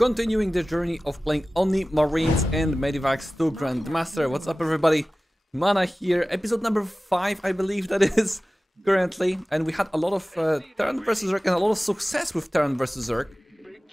continuing the journey of playing only Marines and Medivacs to Grandmaster. What's up everybody? Mana here, episode number 5 I believe that is currently. And we had a lot of uh, Terran vs Zerg and a lot of success with Terran versus Zerg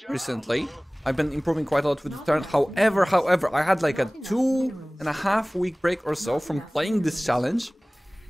recently. I've been improving quite a lot with the Terran. However, however, I had like a two and a half week break or so from playing this challenge.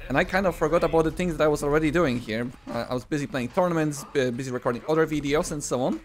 And I kind of forgot about the things that I was already doing here. Uh, I was busy playing tournaments, busy recording other videos and so on.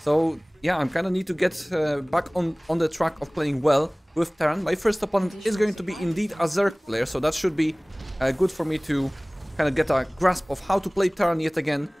So yeah, I'm kind of need to get uh, back on, on the track of playing well with Terran. My first opponent is going to be indeed a Zerg player, so that should be uh, good for me to kind of get a grasp of how to play Terran yet again.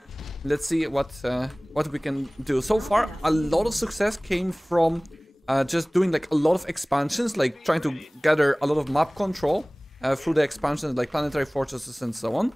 Let's see what uh, what we can do. So far, a lot of success came from uh, just doing like a lot of expansions, like trying to gather a lot of map control uh, through the expansions like planetary fortresses and so on.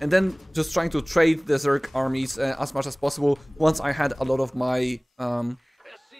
And then just trying to trade the Zerg armies uh, as much as possible once I had a lot of my um,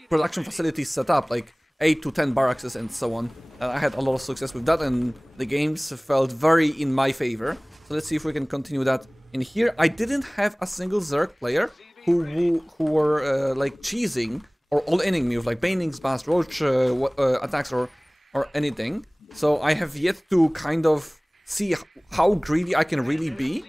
production facilities set up, like 8 to 10 barracks and so on. Uh, I had a lot of success with that and the games felt very in my favor. So let's see if we can continue that in here. I didn't have a single Zerg player who who, who were uh, like cheesing or all-inning me with like Banings, Blast, Roach uh, uh, attacks or, or anything. So I have yet to kind of see how greedy I can really be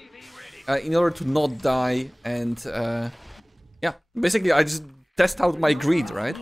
uh, in order to not die and uh, yeah, basically I just test out my greed, right?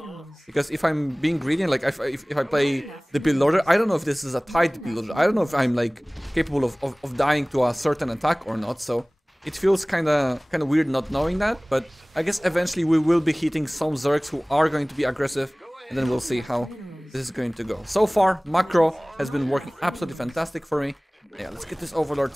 Because if I'm being greedy, like if, if, if I play the build order, I don't know if this is a tight build order. I don't know if I'm like capable of, of, of dying to a certain attack or not. So it feels kind of kind of weird not knowing that. But I guess eventually we will be hitting some Zergs who are going to be aggressive. And then we'll see how this is going to go. So far, macro has been working absolutely fantastic for me. Yeah, let's get this Overlord.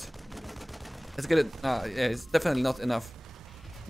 Let's get it. Uh, yeah, it's definitely not enough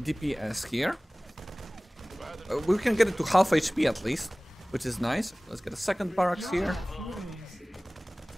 DPS here. Uh, we can get it to half HP at least, which is nice. Let's get a second barracks here.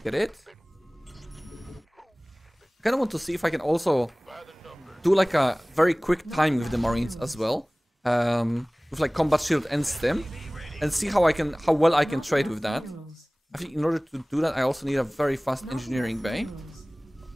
Get it. I kind of want to see if I can also do like a very quick time with the Marines as well. Um, with like combat shield and stim. and see how I can how well I can trade with that. I think in order to do that I also need a very fast engineering bay.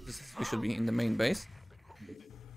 This is, we should be in the main base.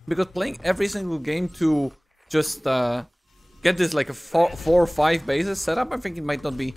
Because playing every single game to just uh, get this like a four, four or five bases set up, I think it might not be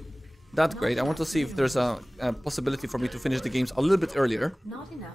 that great. I want to see if there's a, a possibility for me to finish the games a little bit earlier.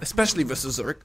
Especially versus Zerg.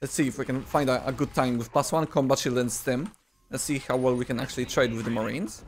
Let's see if we can find a, a good time with plus one combat shield and stim. Let's see how well we can actually trade with the Marines.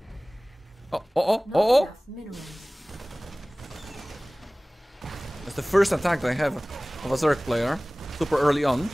Oh, oh, oh, oh, oh! That's the first attack that I have of a Zerg player. Super early on.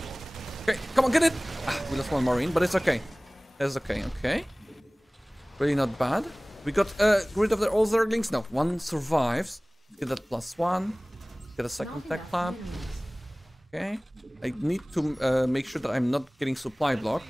Okay, come on, get it! Ah, we lost one Marine, but it's okay. It's okay, okay. Really not bad. We got uh, rid of the all Zerglings. No, one survives. Get that plus one. Get a second tech lab. Okay. I need to uh, make sure that I'm not getting supply block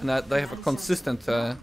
And that they have a consistent uh,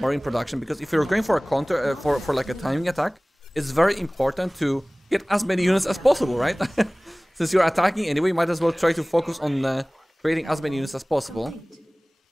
Marine production. Because if you're going for a counter, uh, for, for like a timing attack, it's very important to get as many units as possible, right? Since you're attacking anyway, you might as well try to focus on uh, creating as many units as possible.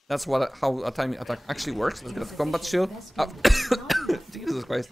That's what how a timing attack actually works. Let's get a combat shield. Oh. Jesus Christ.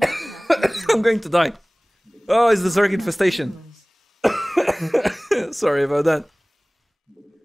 I'm going to die. Oh, it's the Zerg infestation. Sorry about that.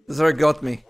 The Zerg got me.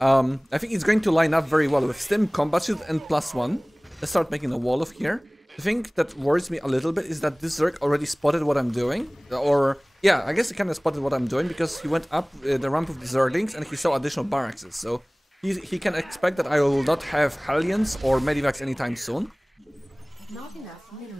Um, I think it's going to line up very well with Stim, Combat Shield, and plus one. Let's start making a wall of here. The thing that worries me a little bit is that this Zerg already spotted what I'm doing. Or, yeah, I guess he kind of spotted what I'm doing because he went up uh, the ramp of the Zerglings and he saw additional barracks. So he, he can expect that I will not have Hellions or Medivacs anytime soon.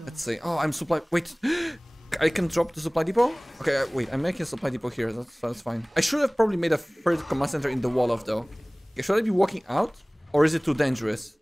Let's see. Oh, I'm supply. Wait. I can drop the supply depot? Okay, uh, wait. I'm making a supply depot here. That's, that's fine. I should have probably made a third command center in the wall of though. Okay, should I be walking out? Or is it too dangerous?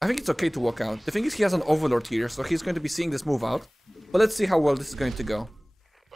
I think it's okay to walk out. The thing is he has an overlord here, so he's going to be seeing this move out. But let's see how well this is going to go.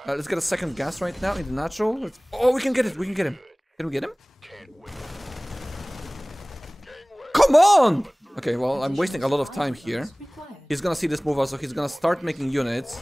Uh, let's get a second gas right now in the natural. Let's... Oh, we can get it. We can get him. Can we get him? Come on! Okay, well, I'm wasting a lot of time here. He's gonna see this move out, so he's gonna start making units.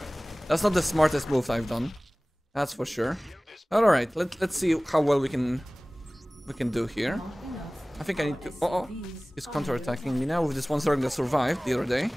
That's not the smartest move I've done. That's for sure. Alright, let, let's see how well we can we can do here. I think I need to... Uh oh, he's counter-attacking me now with this one Zerg that survived the other day.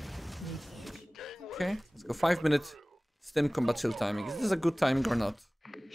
Okay, let's go 5 minute stim combat shield timing. Is this a good timing or not?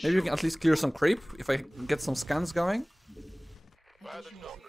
Maybe we can at least clear some creep if I get some scans going.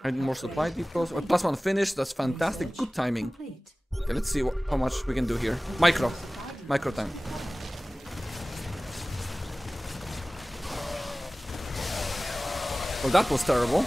I need more supply depots. Oh, plus one finish, that's fantastic. Good timing. Okay, let's see how much we can do here. Micro. Micro time. Well, that was terrible.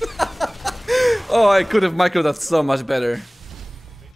oh, I could have micro that so much better.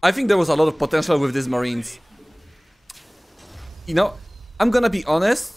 I think there was a lot of potential with these Marines. You know, I'm gonna be honest.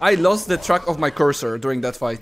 I lost the track of my cursor during that fight.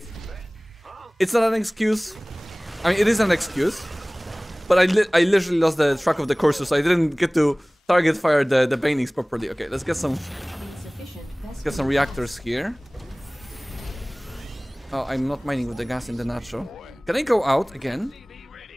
It's not an excuse. I mean, it is an excuse. But I, li I literally lost the track of the cursor, so I didn't get to target fire the, the banings properly. Okay, let's get some let's get some reactors here. Oh, I'm not mining with the gas in the nacho. Can I go out again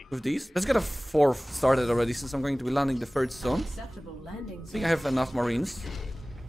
with these? Let's get a fourth started already, since I'm going to be landing the third zone. I think I have enough marines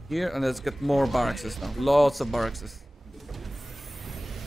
here, and let's get more barracks now. Lots of barracks.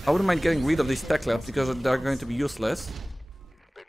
I wouldn't mind getting rid of these tech labs because they're going to be useless.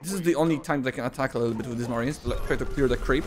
This is the only time they can attack a little bit with these marines. To try to clear the creep.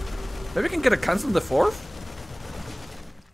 Maybe we can get a cancel on the fourth?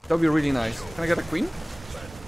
That would be really nice. Can I get a queen?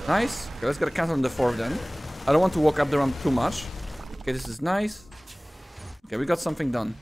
Nice. Okay, let's get a cancel on the fourth then. I don't want to walk up the ramp too much. Okay, this is nice. Okay, we got something done.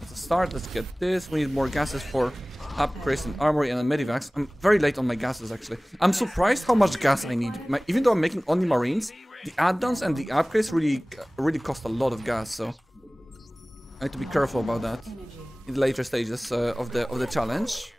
Let's start. Let's get this. We need more gases for upgrades and armory and medivacs. I'm very late on my gases actually. I'm surprised how much gas I need. My, even though I'm making only marines, the add-ons and the upgrades really really cost a lot of gas. So I need to be careful about that in the later stages uh, of the of the challenge.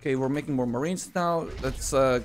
Okay, we're making more marines now. Let's uh,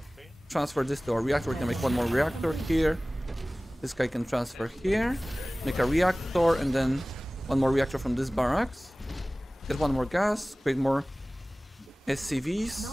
transfer this to our reactor. We can make one more reactor here. This guy can transfer here. Make a reactor and then one more reactor from this barracks. Get one more gas. Create more SCVs.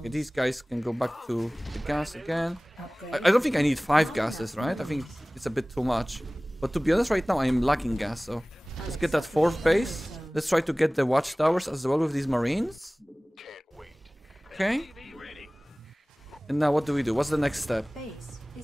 Okay, these guys can go back to the gas again. I, I don't think I need five gases, right? I think it's a bit too much. But to be honest, right now I am lacking gas, so Let's get that fourth base. Let's try to get the watchtowers as well with these marines. Okay. And now what do we do? What's the next step?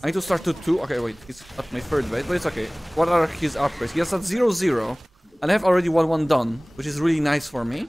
I need to start to 2. Okay, wait. He's at my third base, but it's okay. What are his upgrades? He has at 0, 0. And I have already 1, 1 done, which is really nice for me.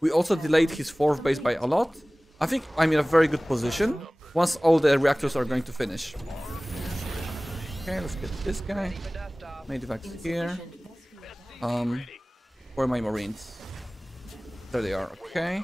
We also delayed his fourth base by a lot. I think I'm in a very good position once all the reactors are going to finish. Okay, let's get this guy. Medivacs here. Um, where are my marines? There they are, okay.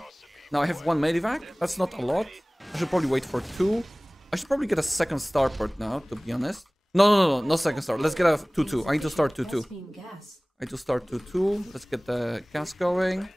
Now I have one medivac, that's not a lot. I should probably wait for two. I should probably get a second starport now, to be honest. No, no, no, no, second star. Let's get a 2-2. I need to start 2-2. I need to start 2-2. Let's get the gas going.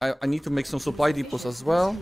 I, I need to make some supply depots as well.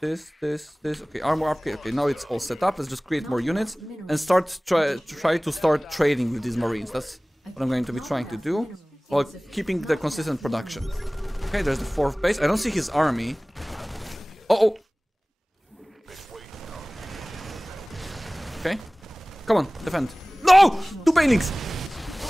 This, this, this. Okay, armor upgrade. Okay, now it's all set up. Let's just create more units and start try try to start trading with these marines. That's what I'm going to be trying to do while keeping the consistent production. Okay, there's the fourth base. I don't see his army. Uh oh! Okay. Come on, defend. No! Two banelings!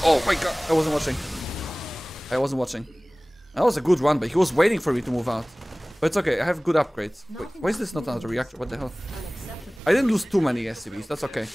Oh my god, I wasn't watching. I wasn't watching. That was a good run, but he was waiting for me to move out. But it's okay, I have good upgrades. Wait, why is this not another reactor? What the hell? I didn't lose too many SCVs, that's okay.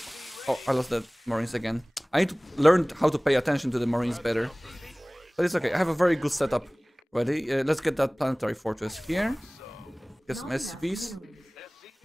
Oh, I lost the Marines again. I need to learn how to pay attention to the Marines better. But it's okay, I have a very good setup ready. Uh, let's get that planetary fortress here. Get some SCVs.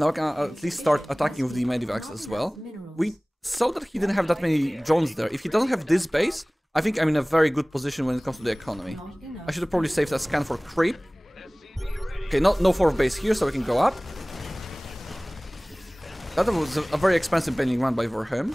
Now I can uh, at least start attacking with the Medivacs as well. We saw that he didn't have that many drones there. If he doesn't have this base, I think I'm in a very good position when it comes to the economy. I should have probably saved that scan for creep. Okay, no, no fourth base here, so we can go up. That was a, very expensive bailing run by Vorhem.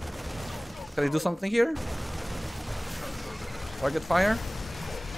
Can I do something here? Target fire.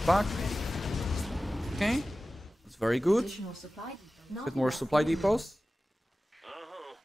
Back. Okay. That's very good. Get more supply depots.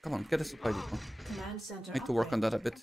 Come on, get a supply depot. I need to work on that a bit.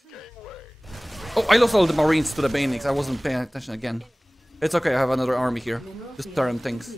Oh, I lost all the marines to the Banix. I wasn't paying attention again. It's okay, I have another army here. Just Terran things.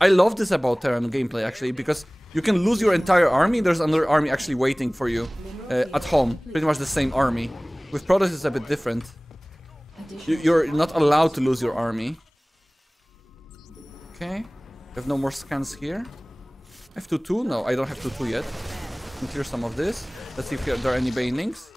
I love this about Terran gameplay, actually, because you can lose your entire army, there's another army actually waiting for you uh, at home. Pretty much the same army. With Protoss it's a bit different. You, are not allowed to lose your army. Okay. We have no more scans here. I have 2-2? No, I don't have 2-2 yet. Can clear some of this. Let's see if there are any banelings.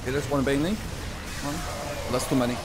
Okay, there's one baneling. One. That's too many.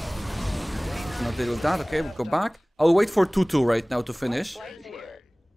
Not deal with that. Okay, we'll go back. I'll wait for 2-2 right now to finish.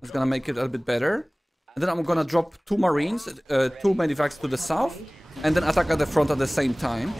It's gonna make it a bit better. And then I'm gonna drop two marines, uh, two medivacs to the south, and then attack at the front at the same time.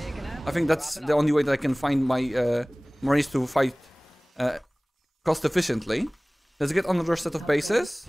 I think that's the only way that I can find my uh, marines to fight uh, cost efficiently. Let's get another set of bases.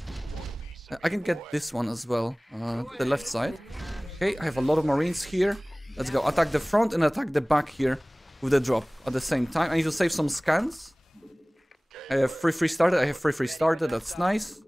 Uh, I can get this one as well, uh, the left side. Okay, I have a lot of marines here. Let's go. Attack the front and attack the back here with the drop at the same time. I need to save some scans. I have free free started. I have free free started. That's nice.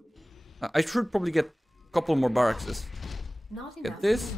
Uh, I should probably get a couple more barracks. Get this.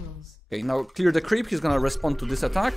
Okay, now clear the creep. He's gonna respond to this attack.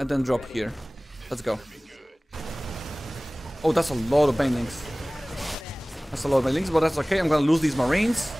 And then drop here. Let's go. Oh, that's a lot of banelings. That's a lot of banelings, but that's okay. I'm gonna lose these marines.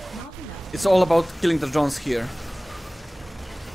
It's all about killing the drones here.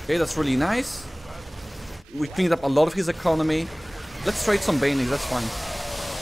Okay, that's really nice. We cleaned up a lot of his economy. Let's trade some banelings, that's fine.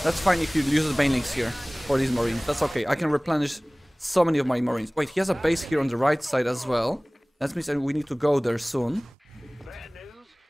That's fine if you use the banelings here for these marines. That's okay. I can replenish so many of my marines. Wait, he has a base here on the right side as well. That means we need to go there soon.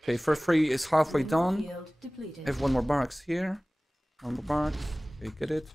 Okay, for free is halfway done. I have one more barracks here. One more barracks. Okay, get it.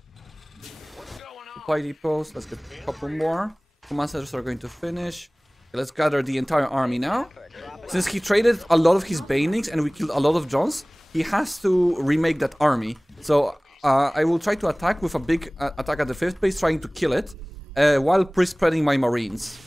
Supply depots. Let's get a couple more. Command centers are going to finish. Okay, let's gather the entire army now. Since he traded a lot of his banelings and we killed a lot of Johns, he has to remake that army. So uh, I will try to attack with a big uh, attack at the fifth base, trying to kill it, uh, while pre-spreading my marines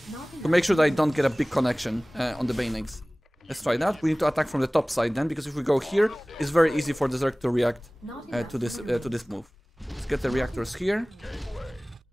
to make sure that I don't get a big connection uh, on the banelings. Let's try that. We need to attack from the top side then, because if we go here, it's very easy for the Zerg to react uh, to this uh, to this move. Let's get the reactors here.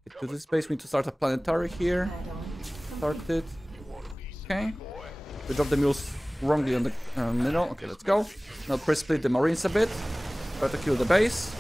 Get to this base. We need to start a planetary here. Start it. Okay. We dropped the mules wrongly on the uh, middle. Okay, let's go. Now pre-split the marines a bit. Try to kill the base.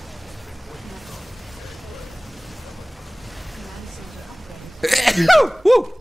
Woo!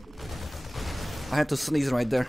I had to sneeze right there.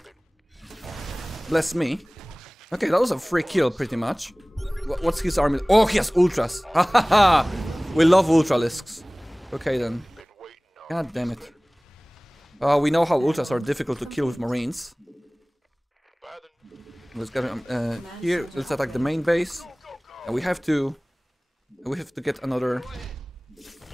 Bless me. Okay, that was a free kill pretty much. What's his army? Oh, he has ultras. We love ultralisks. Okay then. God damn it. Uh, we know how ultras are difficult to kill with marines. Let's get uh, here. Let's attack the main base. And we have to. We have to get another.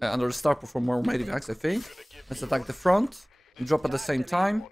Uh, another star for more medivacs, I think. Let's attack the front. And drop at the same time.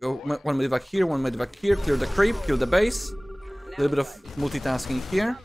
Go one medivac here, one medivac here. Clear the creep, kill the base. A little bit of multitasking here.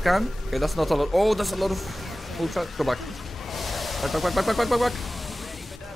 Scan. Okay, that's not a lot. Oh, that's a lot of ultra. Go back. Back, back, back, back, back, back, back, back.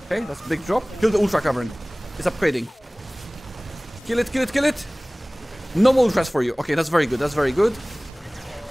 Okay, that's a big drop. Kill the ultra cavern. It's upgrading. Kill it, kill it, kill it. No more ultras for you. Okay, that's very good. That's very good.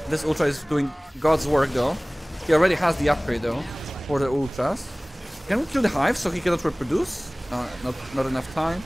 This ultra is doing God's work though. He already has the upgrade though for the ultras. Can we kill the hive so he cannot reproduce? Uh, not not enough time.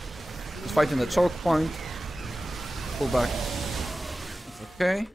He's fighting the choke point. Pull back. That's okay.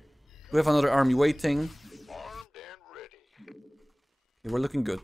We have another army waiting. Okay, we're looking good.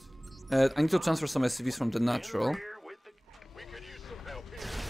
Uh, I need to transfer some SCVs from the natural.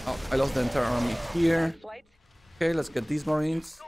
Oh, I lost the entire army here. Okay, let's get these marines.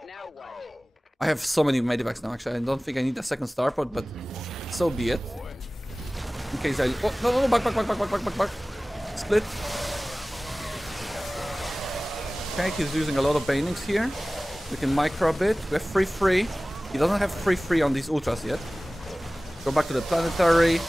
I have so many medivacs now, actually. I don't think I need a second starport, but so be it. In case I... Oh, no, no, no, back, back, back, back, back, back, back, back. Split. Okay, he's using a lot of banelings here. We can micro a bit. We have free free. He doesn't have free free on these ultras yet. Go back to the planetary.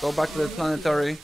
Go back to the planetary.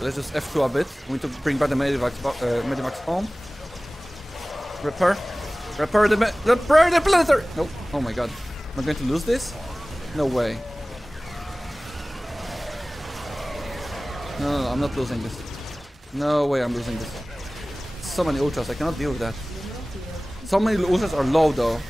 Let's just F2 a bit. We need to bring back the medivacs, bo- uh, medivacs home. Repair. Repair the repair the planetary. Nope. Oh my god. Am I going to lose this? No way. No, no, no, I'm not losing this. No way I'm losing this. So many ultras, I cannot deal with that. So many ultras are low though.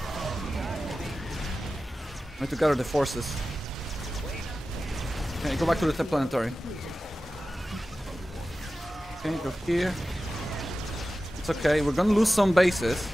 I need to gather the forces. Okay, go back to the planetary. Okay, go here. It's okay, we're gonna lose some bases.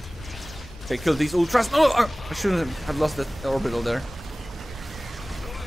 Okay, kill these ultras. No, uh, I shouldn't have lost the orbital there.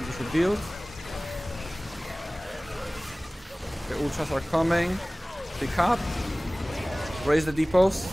Just revealed. Okay, ultras are coming. Pick up. Raise the depots.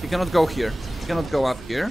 He cannot go here. He cannot go up here.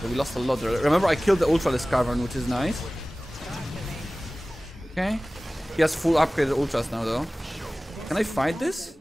So we lost a lot. Remember, I killed the Ultralisk Cavern, which is nice. Okay. He has full upgraded Ultras now, though. Can I fight this?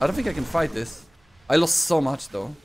I don't think I can fight this. I lost so much, though.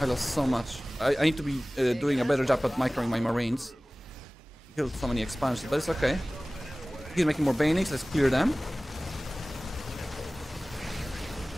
I lost so much. I, I need to be uh, doing a better job at microing my Marines. Killed so many expansions, but it's okay. He's making more Banix. Let's clear them.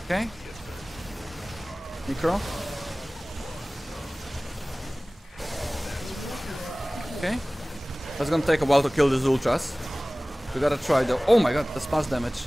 Okay. Micro. Okay. That's gonna take a while to kill these ultras. We gotta try though. Oh my god, that's plus damage.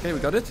Okay, we got it.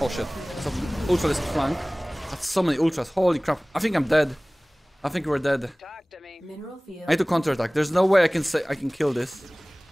Oh shit. That's a Ultralisk flank. That's so many ultras. Holy crap. I think I'm dead. I think we're dead. Talk to me. I need to counterattack. There's no way I can say I can kill this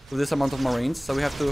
with this amount of marines. So we have to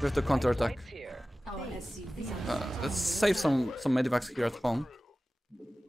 we have to counterattack. Lights here. Our SCV is Uh, let's save some some medivacs here at home.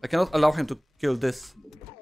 I cannot allow him to kill this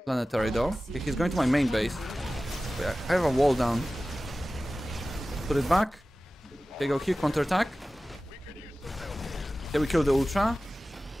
planetary though. He's going to my main base. I have a wall down. Put it back. Okay, go here, counterattack. Okay, we kill the ultra.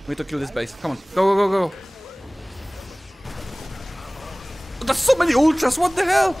We need to kill this base. Come on, go, go, go, go. Oh, There's so many ultras. What the hell?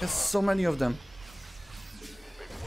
There's so many of them.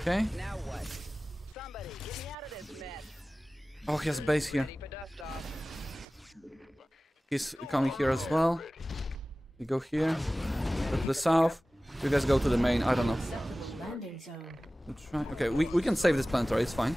Okay. Now what? Somebody, get me out of this mess. Oh, he has a base here. Keep a dust off. He's coming here as well. We go here. Go to the south. You guys go to the main. I don't know. Okay, we, we can save this planetary. It's fine.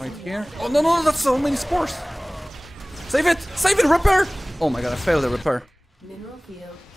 Right here. Oh no no! No that's so many spores. Save it! Save it! Repair! Oh my god! I failed the repair.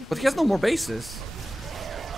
But he has no more bases.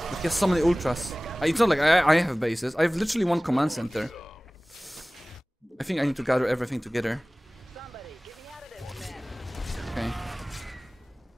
But he has so many ultras. It's not like I, I have bases. I have literally one command center. I think I need to gather everything together. Somebody, get me out of this mess. Okay.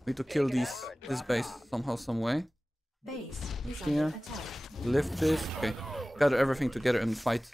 We need to kill these this base somehow, some way. Here. Lift this. Okay. Gather everything together and fight.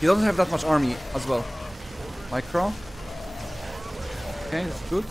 He doesn't have that much army as well. Micro. Okay, that's good.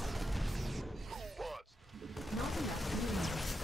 Not enough minerals.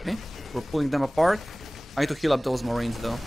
Okay. We're pulling them apart. I need to heal up those marines though.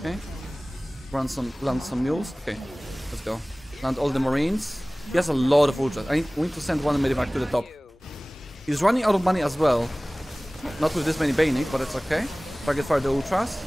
Okay. Run some land some mules. Okay. Let's go. Land all the marines. He has a lot of ultras. I need, we need to send one medivac to the top. He's running out of money as well. Not with this many Bayonet, but it's okay. Target fire the ultras.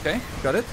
Okay, got it.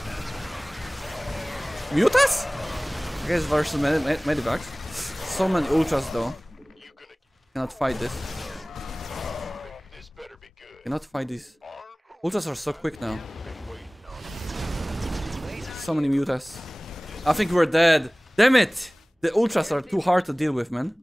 Mutas? I guess versus med med medivacs. So many ultras though. Cannot fight this. Cannot fight these. Ultras are so quick now. So many mutas. I think we're dead. Damn it! The ultras are too hard to deal with, man.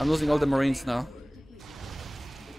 I'm losing all the marines now.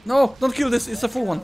No, don't kill this. It's a full one.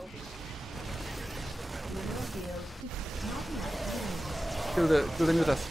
Kill the kill the mutas.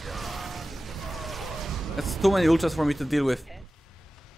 It's too many ultras for me to deal with.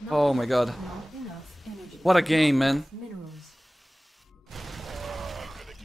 Oh my god. What a game, man.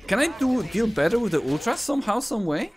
Can I do deal better with the ultras somehow, some way?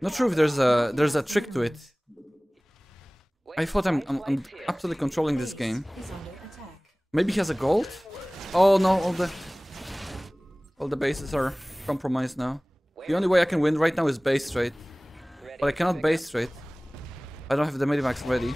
Not sure if there's a there's a trick to it. I thought I'm I'm, I'm absolutely controlling this game. Maybe he has a gold? Oh no, all the all the bases are compromised now. The only way I can win right now is base trade, but I cannot base trade. I don't have the medivacs ready.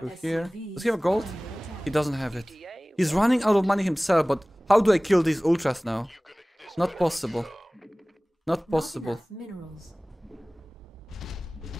Go here. Does he have gold? He doesn't have it. He's running out of money himself, but how do I kill these ultras now? Not possible. Not Not possible. enough minerals.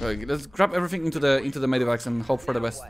Okay, let's grab everything into the into the medivacs and hope for the best.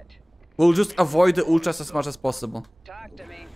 We'll just avoid the ultras as much as possible. Talk to me.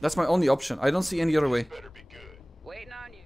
That's my only option. I don't see any other way. Waiting on you.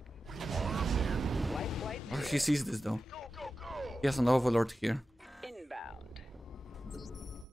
Light flights Oh, he sees this though. He has an overlord here. inbound.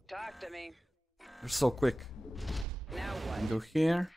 Talk to me. They're so quick. Now what? And go here.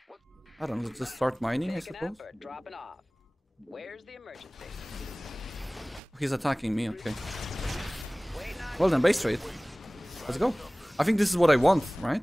I don't know, let's just start mining, I suppose. up or dropping off? Where's the emergency? Oh, he's attacking me, okay. Well then, base trade. Let's go. I think this is what I want, right?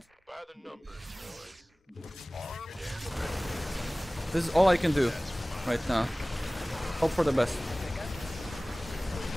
This is all I can do right now. Hope for the best.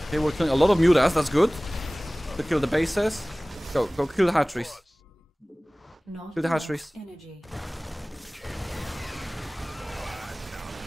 Okay, we're killing a lot of mutas, that's good. To kill the bases. Go, go kill the hatcheries. Not Kill the enough hatcheries.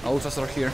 Ultras are here.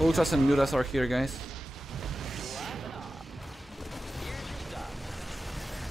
Ultras and mutas are here, guys.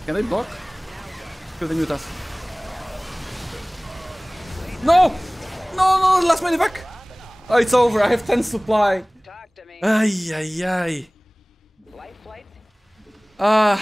Can they block? Kill the mutas. No! No, no, last medivac! Oh, it's over, I have 10 supply. Ay, ay, ay. Ah,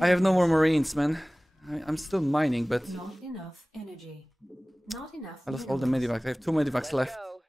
I have no more marines, man. I, I'm still mining, but Not enough energy. Not enough. I lost all the medivacs. I have two medivacs Let's left. go.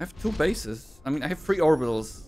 I have two bases. I mean, I have three orbitals.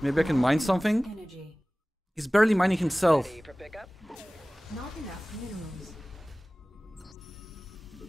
Maybe I can mine something? Energy. He's barely mining himself. Ready for pickup? Not.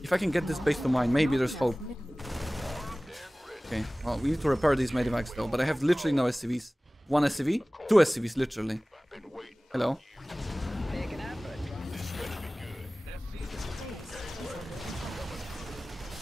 If I can get this base to mine, maybe there's hope. Okay, well, we need to repair these medivacs though, but I have literally no SCVs. One SCV? Two SCVs, literally. Hello? Take an effort.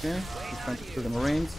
Okay, he's trying to kill the marines.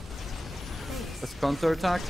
Let's counterattack.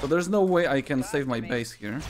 So there's no way I can save my base here.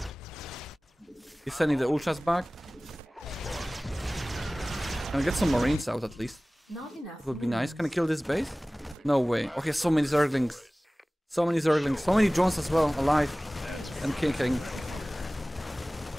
He's sending the ultras back. Can I get some marines out at least? It would be nice. Can I kill this base? No way. Okay, so many Zerglings. So many Zerglings. So many drones as well, alive. And kicking.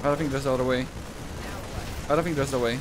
I don't think there's other way. I don't think there's a way.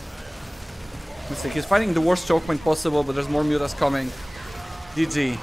See, he's fighting the worst choke point possible, but there's more mutas coming. GG.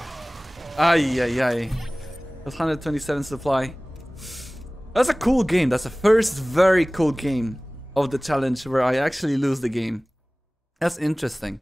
Ay, ay, ay. That's 127 supply. That's a cool game. That's the first very cool game of the challenge where I actually lose the game. That's interesting.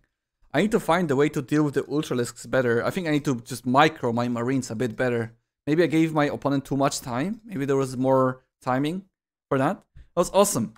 I need to find a way to deal with the Ultralisks better. I think I need to just micro my Marines a bit better. Maybe I gave my opponent too much time. Maybe there was more timing for that. That was awesome.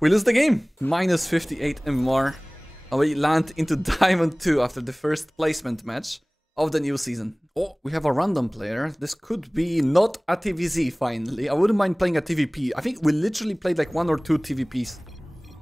We lose the game. Minus 58 MMR. And we land into Diamond 2 after the first placement match of the new season. Oh, we have a random player. This could be not a TVZ finally. I wouldn't mind playing a TVP. I think we literally played like one or two TVPs.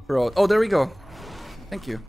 Bro. Oh, there we go. Thank you.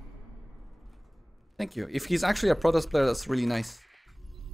Thank you. If he's actually a Protoss player, that's really nice.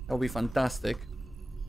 That would be fantastic.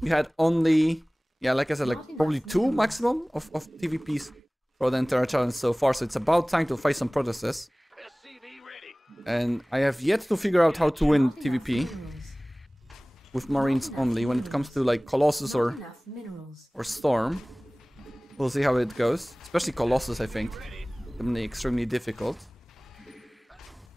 We had only, yeah, like I said, like probably two maximum of, of TVPs for the entire challenge so far. So it's about time to fight some Protosses. And I have yet to figure out how to win TVP with Marines only when it comes to like Colossus or, or Storm. We'll see how it goes. Especially Colossus, I think. Extremely difficult.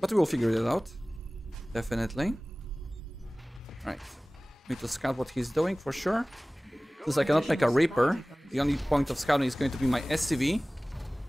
But we will figure it out. Definitely. Right. Need to scout what he's doing for sure. Since I cannot make a Reaper, the only point of scouting is going to be my SCV.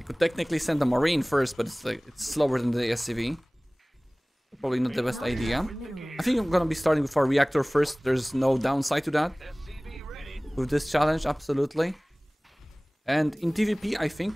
I could technically send a Marine first, but it's like it's slower than the SCV. Probably not the best idea. I think I'm gonna be starting with our reactor first. There's no downside to that. With this challenge, absolutely. And in TVP, I think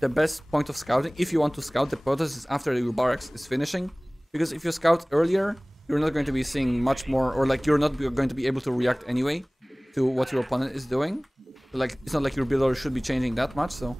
the best point of scouting, if you want to scout the Protoss, is after your barracks is finishing. Because if you scout earlier, you're not going to be seeing much more, or like you're not going to be able to react anyway to what your opponent is doing. Like it's not like your builder should be changing that much, so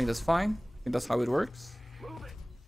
think that's fine. I think that's how it works.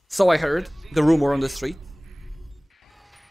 So I heard the rumor on the street.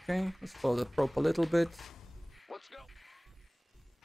Okay, let's follow the probe a little bit.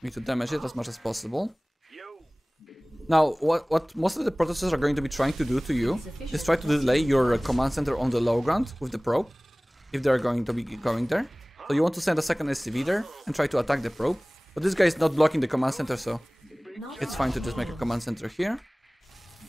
Need to damage it as much as possible. Now, what, what most of the Protosses are going to be trying to do to you is try to delay your uh, command center on the low ground with the probe, if they're going to be going there. So you want to send a second SCV there and try to attack the probe. But this guy is not blocking the command center, so it's fine to just make a command center here.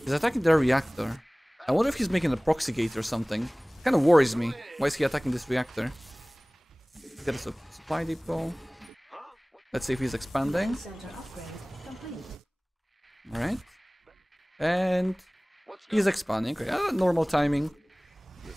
He's attacking their reactor. I wonder if he's making a proxy gate or something. Kind of worries me. Why is he attacking this reactor? Get a supply depot. Let's see if he's expanding. center upgrade complete. Alright. And he's expanding. Okay, uh, normal timing.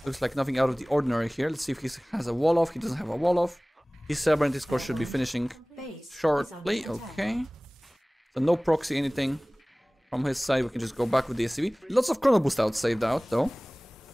Looks like nothing out of the ordinary here. Let's see if he has a wall off. He doesn't have a wall off. His Cybernetics core should be finishing shortly. Okay. So no proxy anything from his side. We can just go back with the SCV. Lots of chrono boost out saved out though.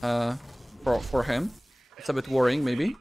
Uh, for for him. It's a bit worrying maybe.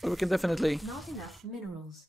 But we can definitely Not enough minerals.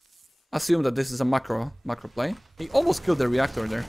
assume that this is a macro macro play. He almost killed the reactor there.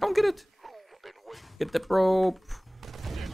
Come get it. Get the probe.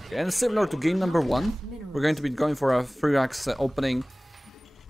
Okay, and similar to game number one, we're going to be going for a three axe uh, opening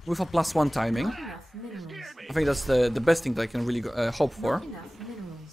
with a plus one timing. Not enough minerals. I think that's the the best thing that I can really go, uh, hope for. Not enough minerals.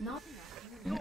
Not enough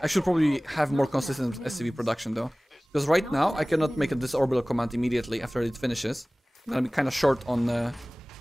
I should probably have more consistent SCV production though. Because right now I cannot make a disorbital command immediately after it finishes. I'm gonna be kind of short on uh,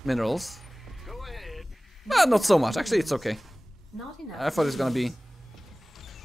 minerals. Ah, not so much. Actually, it's okay. I thought it's gonna be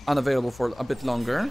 unavailable for a bit longer.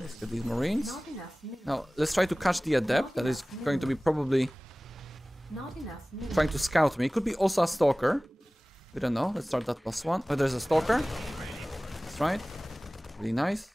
Let's get these marines. Now, let's try to catch the adept that is going to be probably trying to scout me. It could be also a stalker. We don't know. Let's start that plus one. Oh, there's a stalker. Right. Really nice.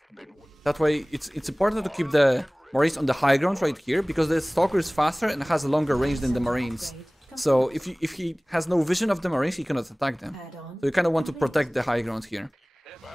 That way, it's it's important to keep the Marines on the high ground right here because the Stalker is faster and has a longer range than the Marines. So if you, if he has no vision of the Marines, he cannot attack them. So you kind of want to protect the high ground here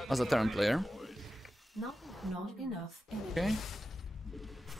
as a Terran player. Okay.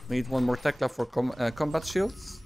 Need one more tech lab for com uh, combat shields.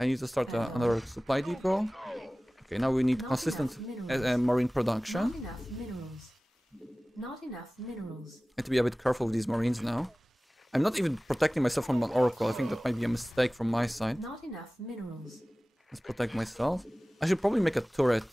I need to start uh, another supply depot. Okay, now we need Not consistent uh, marine Not production. enough minerals. Not enough minerals. I have to be a bit careful with these marines now. I'm not even protecting myself from an oracle. I think that might be a mistake from my side. Not enough minerals. Let's protect myself. I should probably make a turret.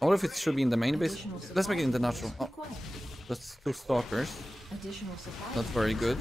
I wonder if it should be in the main base. Let's make it in the natural. Oh, that's two stalkers. Not very good.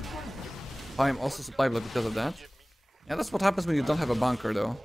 I'm also supply block because of that. Yeah, that's what happens when you don't have a bunker, though.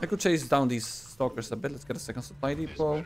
I could chase down these stalkers a bit. Let's get a second supply depot.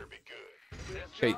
Okay,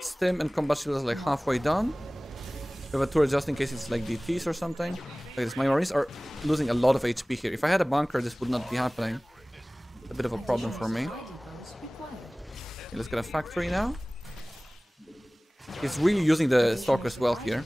stim and combat shield is like halfway done. We have a turret just in case it's like DTs or something. Like this, my marines are losing a lot of HP here. If I had a bunker, this would not be happening. A bit of a problem for me. Supply depots required. Okay, let's get a factory now. He's really using the stalkers well here.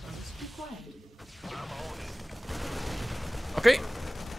Okay.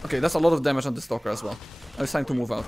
Okay, that's a lot of damage on the Stalker as well. Now it's time to move out.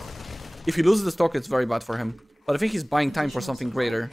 If he loses the Stalker, it's very bad for him. But I think he's buying time for something greater.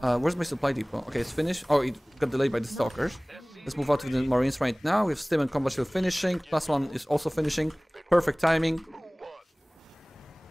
Uh, where's my supply depot? Okay, it's finished. Oh, it got delayed by the Stalkers. Let's move out to the Marines right now. We have Stim and Combat Shield finishing. Plus one is also finishing. Perfect timing.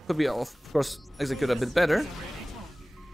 Could be, of course, execute a bit better.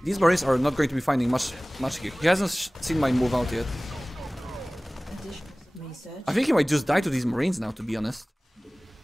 These Marines are not going to be finding much much here. He hasn't seen my move out yet. I think he might just die to these Marines now, to be honest.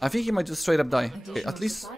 I think he might just straight up die. Okay, at least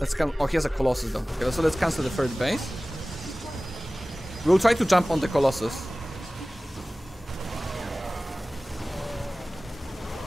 let's can. Oh, he has a Colossus though. Okay, so let's cancel the third base. We'll try to jump on the Colossus.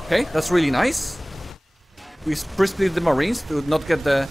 Okay, that's really nice. We pre-split the Marines to not get the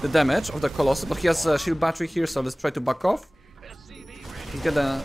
the damage of the Colossus, but he has a shield battery here, so let's try to back off. Let's get the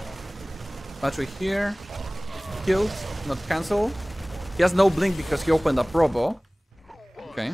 battery here. Killed, not cancel. He has no blink because he opened up Robo. Okay.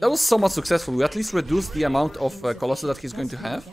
That was somewhat successful. We at least reduced the amount of uh, Colossus that he's going to have.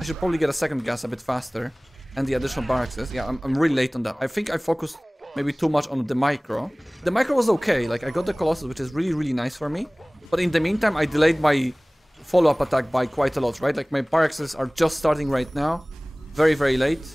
I should probably get a second gas a bit faster. And the additional barracks. Yeah, I'm, I'm really late on that. I think I focused maybe too much on the micro. The micro was okay. Like, I got the Colossus, which is really, really nice for me. But in the meantime, I delayed my follow-up attack by quite a lot, right? Like, my barracks are just starting right now. Very, very late.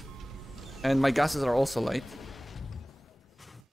And my gases are also late.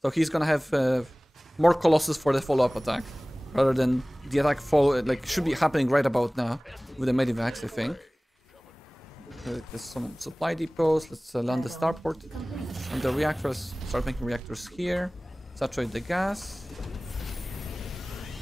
So he's gonna have uh, more Colossus for the follow-up attack. Rather than the attack follow, like, should be happening right about now. With the Medivacs, I think. Uh, there's some supply depots. Let's uh, land the starport. And the reactors, start making reactors here. Saturate the gas.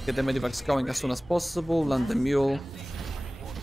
Get the medivacs going as soon as possible. Land the mule.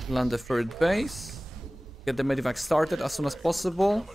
Land the third base. Get the medivac started as soon as possible.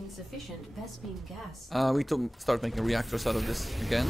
Insufficient Vespene gas. Uh, we need to start making reactors out of this again.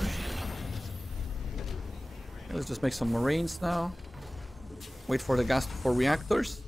Let's just make some marines now. Wait for the gas for reactors.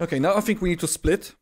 Okay, now I think we need to split.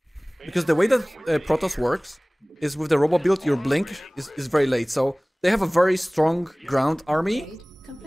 Because the way that uh, Protoss works is with the robot build, your blink is, is very late. So they have a very strong ground army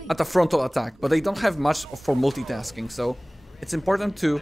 at a frontal attack, but they don't have much for multitasking. So it's important to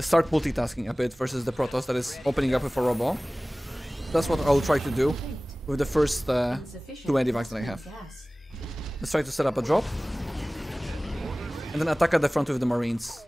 start multitasking a bit versus the Protoss that is opening up with a Robo. That's what I'll try to do with the first uh, two Medivacs that I have. Let's try to set up a drop. And then attack at the front with the Marines.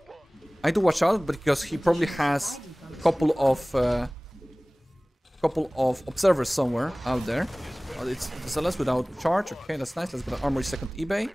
I to watch out because he probably has a couple of uh, couple of observers somewhere out there. Oh, it's Zealots without charge. Okay, that's nice. Let's get an armory second eBay.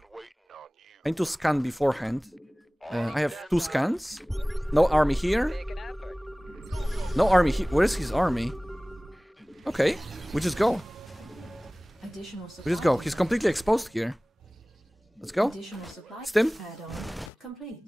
I need to scan beforehand. Uh, I have two scans. No army here. Make an effort. No army here. Where is his army? Okay, we just go. We just go. He's completely exposed here. Let's go. Stim. Add-on complete.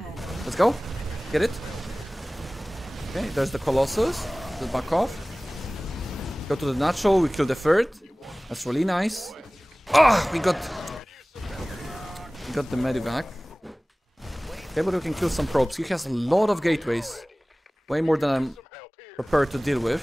Add-on Let's go. Get it. Okay, there's the Colossus. Let's back off. Go to the natural. We kill the third. That's really nice. Ah, we got... We got the Medivac. Okay, but we can kill some probes. He has a lot of gateways. Way more than I'm prepared to deal with.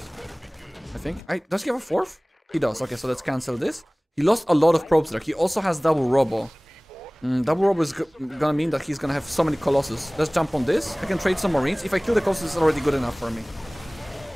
I think. I, does he have a fourth? He does. Okay, so let's cancel this. He lost a lot of probes there. He also has double robo. Mm, double robo is gonna mean that he's gonna have so many colossus. Let's jump on this. I can trade some marines. If I kill the colossus, it's already good enough for me.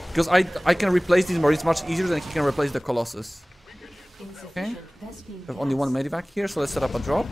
Because I I can replace these marines much easier than he can replace the colossus. Okay. We have only one medivac here, so let's set up a drop.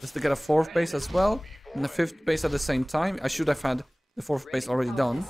Just to get a fourth base as well. And a fifth base at the same time. I should have had the fourth base already done.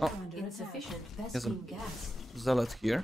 Oh. There's a-. Zealot here.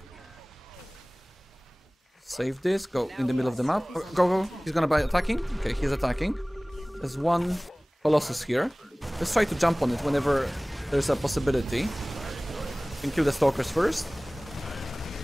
Save this, go in the middle of the map. Go, go. He's gonna be attacking. Okay, he's attacking. There's one Colossus here. Let's try to jump on it whenever there's a possibility. Can kill the Stalkers first.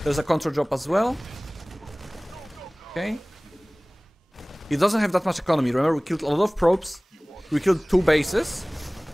There's a control drop as well. Okay. He doesn't have that much economy. Remember, we killed a lot of probes. We killed two bases.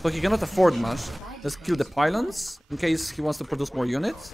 So he cannot afford much. Let's kill the pylons in case he wants to produce more units.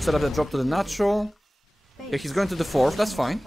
Set up the drop to the natural. Yeah, he's going to the fourth. That's fine.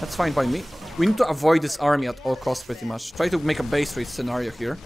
That's fine by me. We need to avoid this army at all costs, pretty much. Try to make a base raid scenario here.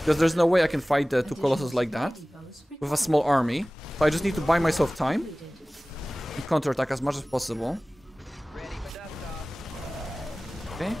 Because there's no way I can fight the two colossus like that with a small army. So I just need to buy myself time and counterattack as much as possible. Okay,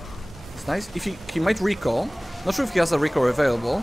it's nice. If he he might recall. Not sure if he has a recall available.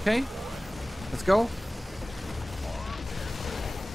Okay, let's go.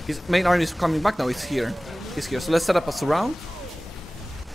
His main army is coming back now. It's here. He's here. So let's set up a surround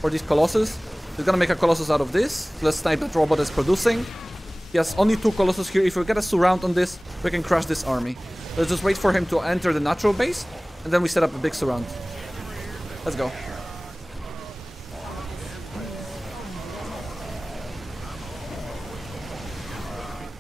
for these colossus. He's gonna make a colossus out of this. So let's snipe that robot that's producing. He has only two colossus here. If we get a surround on this, we can crush this army. Let's just wait for him to enter the natural base, and then we set up a big surround. Let's go.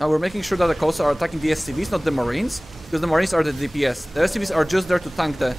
Now we're making sure that the colossus are attacking the SCVs, not the marines, because the marines are the DPS. The SCVs are just there to tank the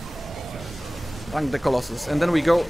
tank the colossus, and then we go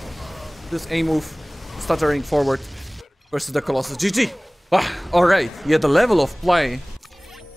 this A move, stuttering forward versus the colossus. GG. Ah, all right. Yeah, the level of play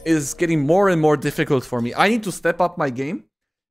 is getting more and more difficult for me. I need to step up my game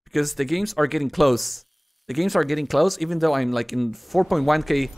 because the games are getting close. The games are getting close, even though I'm like in 4.1k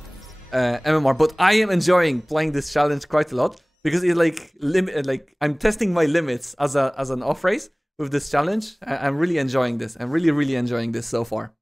uh, MMR. But I am enjoying playing this challenge quite a lot because it like limit like I'm testing my limits as a as an off race with this challenge. I- I'm really enjoying this. I'm really really enjoying this so far.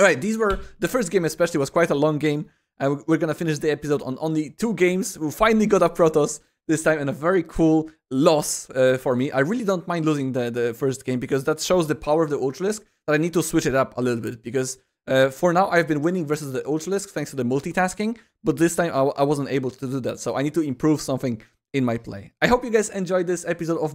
All right, these were the first game, especially was quite a long game. And we're gonna finish the episode on only two games. We finally got a Protoss this time, and a very cool loss uh, for me. I really don't mind losing the, the first game because that shows the power of the Ultralisk. But I need to switch it up a little bit because uh, for now I've been winning versus the Ultralisk thanks to the multitasking, but this time I, I wasn't able to do that. So I need to improve something in my play. I hope you guys enjoyed this episode of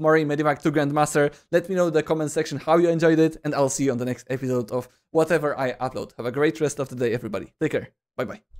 Marine Medivac to Grandmaster. Let me know in the comment section how you enjoyed it, and I'll see you on the next episode of whatever I upload. Have a great rest of the day, everybody. Take care. Bye bye.